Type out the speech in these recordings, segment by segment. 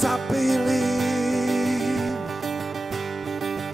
zabili,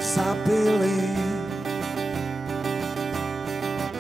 zabili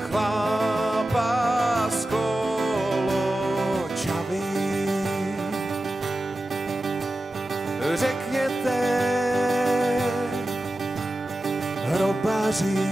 chlapa z Koločavy. Řekněte hrobaři,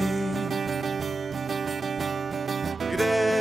kde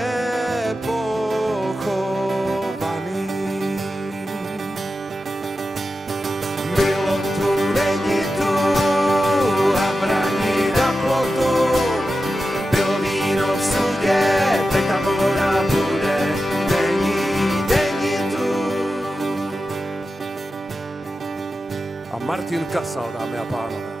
Martin Kasal, dámy a pánové.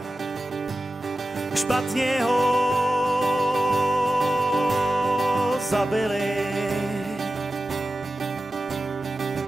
špatně ho zabili.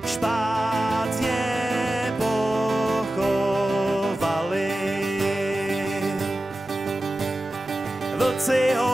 Špatně pochovali. Vlci ho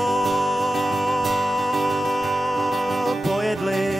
pojedli.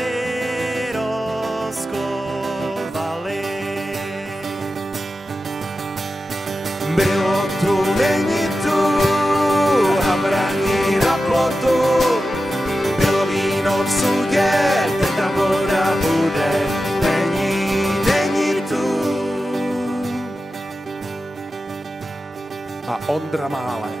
Ondra Málek.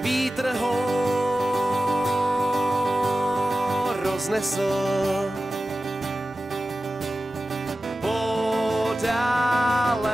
Vítr ho roznesl po dalekém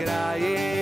kraji.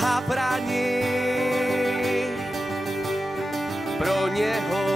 Haprani pro něho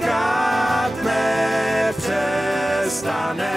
kradnę, przestanę.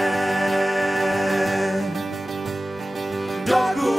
Do gór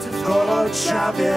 w Golociabie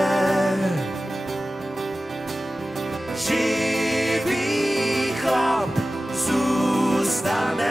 Dziwi chlap zustanę.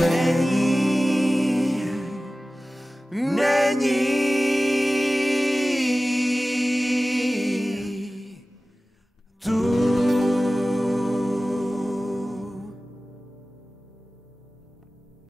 Není